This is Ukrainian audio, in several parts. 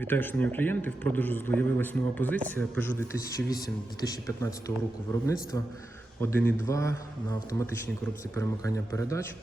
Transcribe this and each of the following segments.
Вітаю, шановні клієнти. В продажу з'явилась нова позиція Peugeot 2008-2015 року виробництва 1.2 на автоматичній коробці перемикання передач.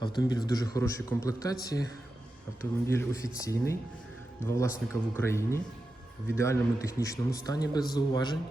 Автомобіль в дуже хорошій комплектації. Автомобіль офіційний, два власника в Україні, в ідеальному технічному стані без зауважень.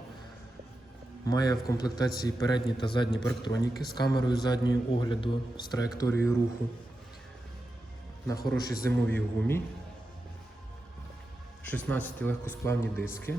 Має в комплектації передні та задні парктроніки з камерою задньої огляду з траєкторією руху. На хорошій зимовій гумі. 16 легкосплавні диски,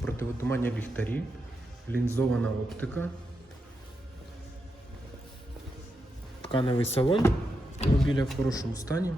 противотуманні ліхтарі, лінзована оптика, тканевий салон автомобіля в хорошому стані,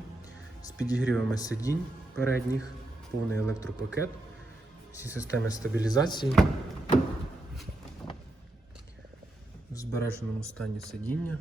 з підігрівами сидінь передніх, повний електропакет, всі системи стабілізації, в збереженому стані сидіння,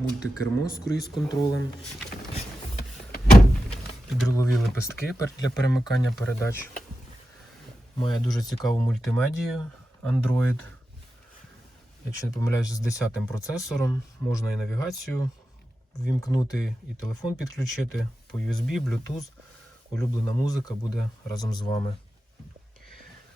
мультикермо з круїз-контролем. Підрулові лепестки для перемикання передач. Має дуже цікаву мультимедію Android. Якщо не помиляюсь, з 10 процесором можна і навігацію ввімкнути, і телефон підключити по USB, Bluetooth. Улюблена музика буде разом з вами.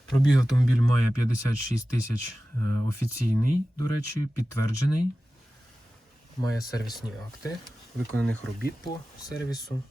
Пробіг автомобіль має 56 тисяч е, офіційний, до речі, підтверджений. Має сервісні акти, виконаних робіт по сервісу.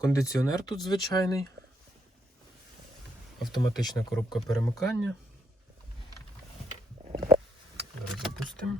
Кондиціонер тут звичайний. Автоматична коробка перемикання. Зараз запустимо.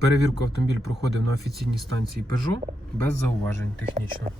Перевірку автомобіль проходив на офіційній станції Peugeot без зауважень технічно.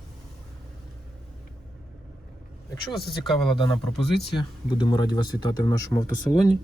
Якщо вас зацікавила дана пропозиція, будемо раді вас вітати в нашому автосалоні.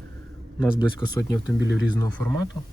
У нас близько сотні автомобілів різного формату.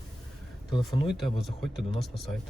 Телефонуйте або заходьте до нас на сайт.